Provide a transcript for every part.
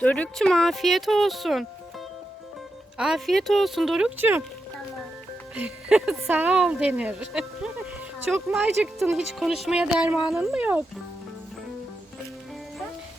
Dorukçum afiyet olsun. Afiyet olsun Dorukçum. Tamam. Sağ ol denir. Çok mu acıktın? Hiç konuşmaya dermanın mı yok?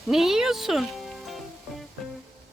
Ne yiyorsun?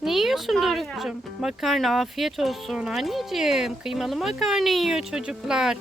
Ne yiyorsun. Doruk'cum? Makarna afiyet olsun anneciğim. Kıymalı makarna yiyor çocuklar.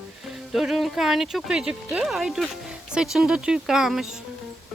Doruk'un karnı çok acıktı. Ay dur saçında tüy kalmış.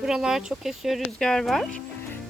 Buralar çok esiyor rüzgar var.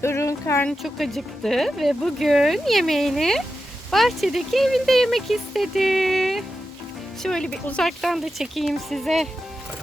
Doruk'un karnı çok acıktı ve bugün yemeğini bahçedeki evinde yemek istedi. Şöyle bir uzaktan da çekeyim size.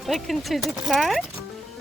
Bakın çocuklar.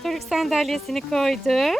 Doruk sandalyesini koydu.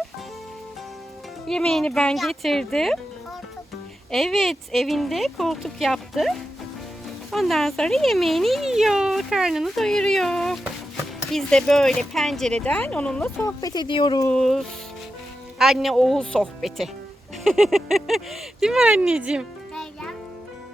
Yemeğini ben getirdim. Evet, evinde koltuk yaptı. Ondan sonra yemeğini yiyor, karnını doyuruyor. Biz de böyle pencereden onunla sohbet ediyoruz. Anne oğul sohbeti. Değil mi anneciğim? Leyla.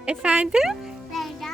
Efendim? Leyla.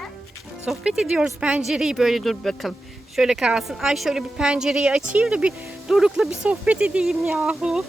Sohbet ediyoruz pencereyi böyle dur bakalım. Şöyle kalsın. Ay şöyle bir pencereyi açayım da bir Doruk'la bir sohbet edeyim yahu.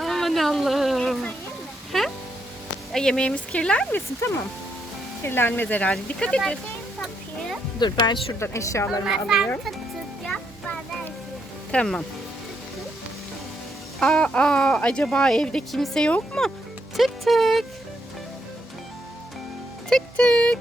Aman Allah'ım. Ha? Ya yemeğimiz kirlenmesin tamam. Kirlenmez herhalde. Dikkat edin. Dur ben şuradan eşyalarımı Ama sen alıyorum. yap. Tamam. Aa, acaba evde kimse yok mu? Tık tık. Tık tık.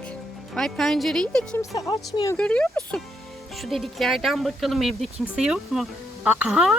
Ay pencereyi de kimse açmıyor görüyor musun? Şu deliklerden bakalım evde kimse yok mu? Aa!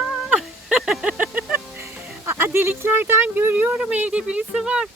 Aa deliklerden görüyorum evde birisi var.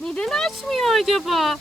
Neden açmıyor acaba?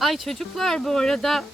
Ay çocuklar bu arada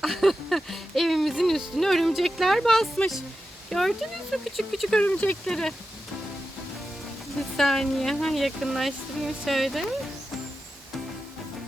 evimizin üstüne örümcekler basmış. Gördünüz mü küçük küçük örümcekleri? Bir saniye ha, yakınlaştırayım şöyle.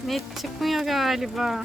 Net çıkmıyor galiba.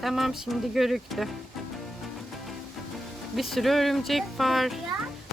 Tamam şimdi görüktü. Bir sürü örümcek var.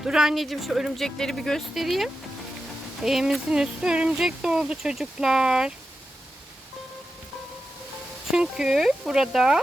Dur anneciğim şu örümcekleri bir göstereyim. Evimizin üstü örümcek doldu çocuklar. Çünkü burada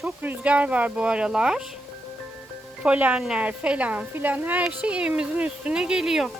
çok rüzgar var bu aralar. Polenler falan filan her şey evimizin üstüne geliyor.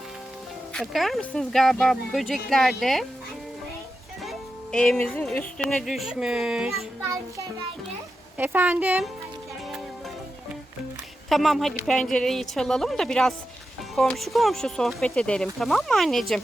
Bakar mısınız galiba bu böcekler de evimizin üstüne düşmüş. Efendim? Tamam hadi pencereyi çalalım da biraz komşu komşu sohbet edelim tamam mı anneciğim?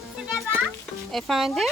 Efendim?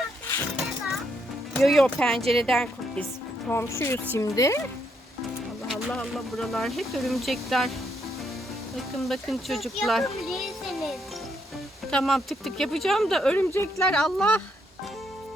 Yo yo pencereden biz komşuyuz şimdi. Allah Allah Allah buralar hep örümcekler. Bakın bakın çocuklar. Yapabilirsiniz. Tamam tık tık yapacağım da örümcekler Allah.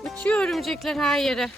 Uçuyor örümcekler her yere.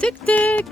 Tık tık.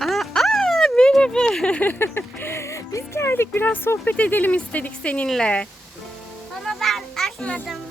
Aa, aa merhaba. Biz geldik biraz sohbet edelim istedik seninle. Ama ben açmadım.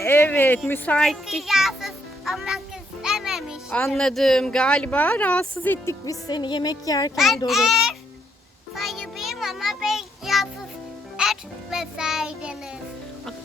Evet müsaitlik. Yağsız olmak istememiş. Anladım. Galiba rahatsız ettik biz seni yemek yerken Ben doğru. ev sahibiyim ama ben yağsız etmeseydiniz.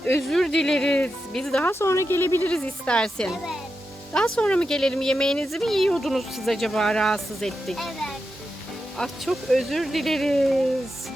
Özür dileriz. Biz daha sonra gelebiliriz istersen. Evet, Daha sonra mı gelelim? Yemeğinizi mi yiyordunuz siz acaba rahatsız ettik? evet. Ah çok özür dileriz.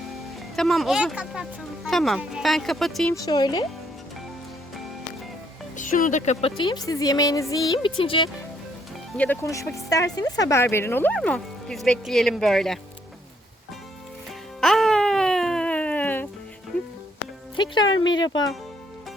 Tamam o zaman. kapatın? Tamam pencereyi? ben kapatayım şöyle. Şunu da kapatayım. Siz yemeğinizi yiyin. Bitince ya da konuşmak isterseniz haber verin olur mu? Biz bekleyelim böyle. Merhaba.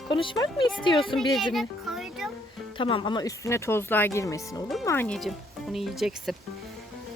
Konuşmak mı istiyorsun bizimle? koydum. Tamam ama üstüne tozlar girmesin olur mu anneciğim? Onu yiyeceksin.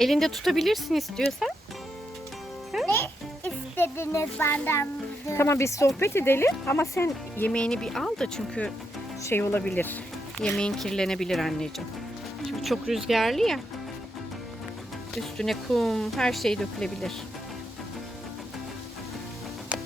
Elinde tutabilirsin istiyorsan. Ne istediniz benden? Tamam biz sohbet edelim ama sen yemeğini bir al da çünkü şey olabilir. Yemeğin kirlenebilir anneciğim. Çünkü çok rüzgarlı ya. Üstüne kum, her şey dökülebilir.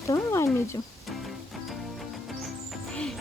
Tamam mı anneciğim?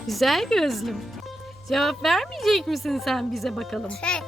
Güzel gözlüm. Cevap vermeyecek misin sen bize bakalım? Şey,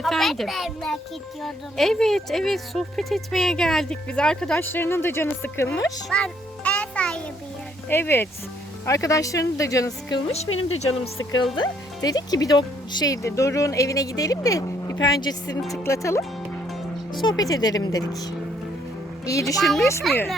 Efendim. Ben vermek istiyordum. Evet, evet sohbet etmeye geldik biz. Arkadaşlarının da canı sıkılmış. Ben ev sahibiyim. Evet. Arkadaşlarının da canı sıkılmış. Benim de canım sıkıldı. Dedik ki bir dok şeydi Doruk'un evine gidelim de bir penceresini tıklatalım. Sohbet edelim dedik. İyi düşünmüş öyle?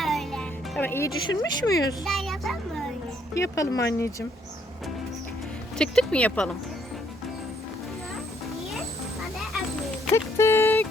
Tamam, iyi düşünmüş müyüz? Ben yapsam mı öyle? Yapalım anneciğim. Tık tık mı yapalım? Tık tık.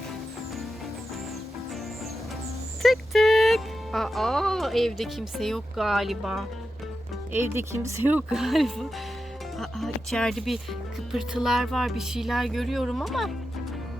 Tık tık. Aa evde kimse yok galiba. Evde kimse yok galiba. Aa içeride bir kıpırtılar var, bir şeyler görüyorum ama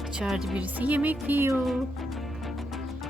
içeride birisi yemek yiyor.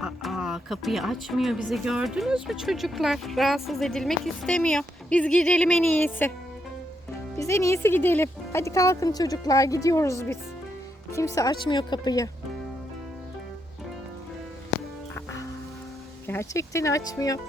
Aa kapıyı açmıyor bize gördünüz mü çocuklar? Rahatsız edilmek istemiyor. Biz gidelim en iyisi. Biz en iyisi gidelim. Hadi kalkın çocuklar gidiyoruz biz. Kimse açmıyor kapıyı. Gerçekten açmıyor.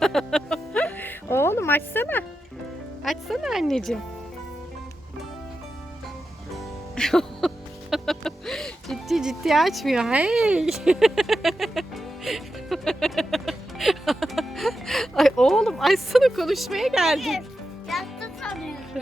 Oğlum açsana. Açsana anneciğim. ciddi ciddi açmıyor. Hey. Ay oğlum açsana konuşmaya geldik.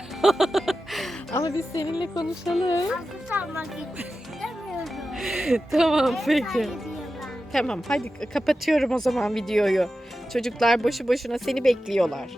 Ama biz seninle konuşalım. Yastık almak istemiyorum. tamam peki. Tamam hadi kapatıyorum o zaman videoyu. Çocuklar boşu boşuna seni bekliyorlar.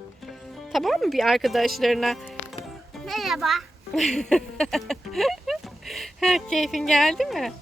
Tamam mı bir arkadaşlarına? Merhaba. Ha, keyfin geldi mi?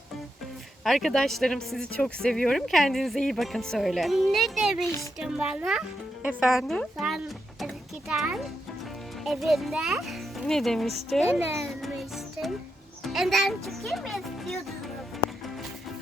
Arkadaşlarım sizi çok seviyorum. Kendinize iyi bakın söyle. Ne demiştin bana? Efendim? Sen eskiden evinde Ne demiştin? ne demiştin? Evden çıkayım mı istiyordunuz?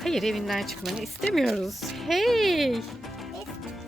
Hayır evinden çıkmanı istemiyoruz. Hey! Biz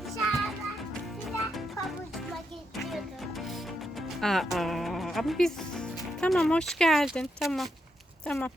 dışarıda size kavuşmak istiyorduk. Aa, ama biz tamam hoş geldin. Tamam. Tamam.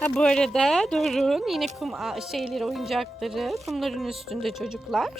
Ha bu arada Doruk'un yine kum şeyleri, oyuncakları kumların üstünde çocuklar.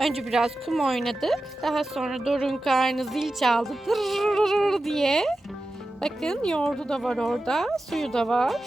Önce biraz kum oynadık. Daha sonra Doruk'un karnı zil çaldı Dırrrr diye. Bakın yoğurdu da var orada, suyu da var.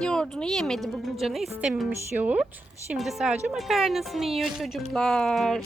Yoğurdunu yemedi bugün canı istememiş yoğurt. Şimdi sadece makarnasını yiyor çocuklar.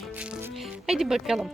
Hadi bakalım.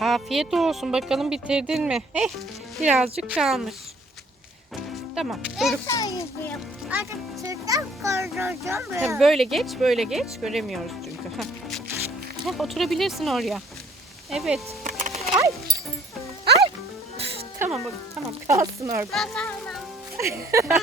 Afiyet olsun. Bakalım bitirdin mi? Eh, birazcık kalmış. Tamam. Doruk. Artık sırttan koruyacağım. Tabii böyle geç, böyle geç. Göremiyoruz çünkü. Hah, oturabilirsin oraya. Evet. Ay. Ay. Tamam tamam kalsın orada.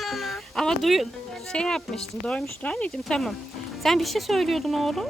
Ama duyu şey yapmıştın, doymuştun anneciğim. Tamam. Sen bir şey söylüyordun oğlum.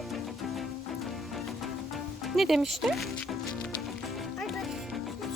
Ne demiştin?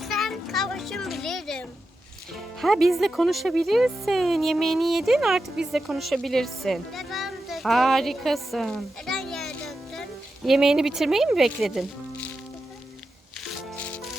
Sen kavuşun bilirim. Ha bizle konuşabilirsin. Yemeğini yedin artık bizle konuşabilirsin. Harikasın. Döktün? Yemeğini bitirmeyi mi bekledin?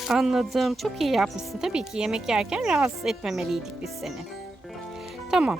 Anladım. Çok iyi yapmışsın. Tabii ki yemek yerken rahatsız etmemeliydik biz seni. Tamam.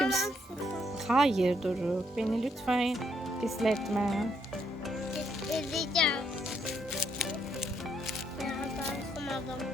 Ama Şimdi-. Hayır Doruk. Beni lütfen pisletme. Sıkılmadım.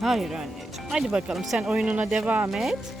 Hayır anneciğim. Hadi bakalım sen oyununa devam et.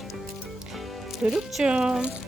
Doruk'cum.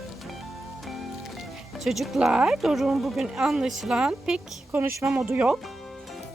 Çocuklar Doruk'un bugün anlaşılan pek konuşma modu yok.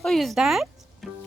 O yüzden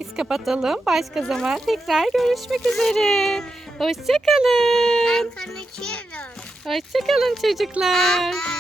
biz kapatalım. Başka zaman tekrar görüşmek üzere. Ben Hoşçakalın. konuşuyorum. Hoşçakalın çocuklar. Bye.